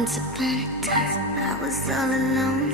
Once upon a time, I was all alone.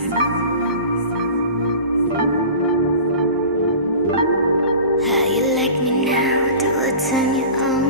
How you like me now? Do I turn you on?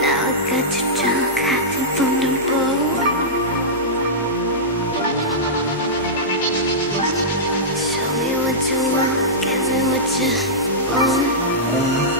Now I got you drunk, hiding from the boat. Show me what you want, give me what you want.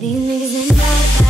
These niggas ain't right.